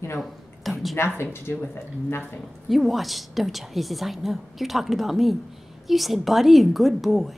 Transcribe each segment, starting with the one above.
You know, Don't you? nothing to do with it. Nothing. You watched, don't you? He says, I know. You're talking about me. You said Buddy and good boy.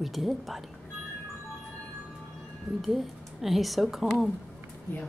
We did, Buddy. We did. And he's so calm. Yeah.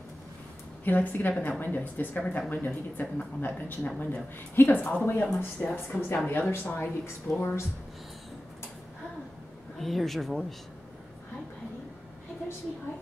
He likes to get up in that window. He's discovered that window. He gets up in, on that bench in that window. He goes all the way up my steps, comes down the other side, he explores. He hears your voice. Hi, buddy. Hi there, sweetheart.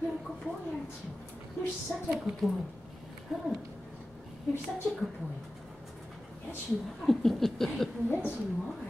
You're a good boy, aren't you? You're such a good boy. Huh? You're such a good boy. Yes, you are. yes, you are.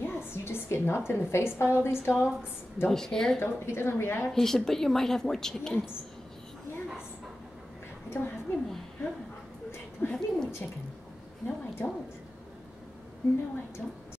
Yes, you just get knocked in the face by all these dogs. Don't care. Don't. He doesn't react. He said, but you might have more chickens. Yes. Yes. I don't have any more. Huh? Don't have any more chicken. No, I don't. No, I don't.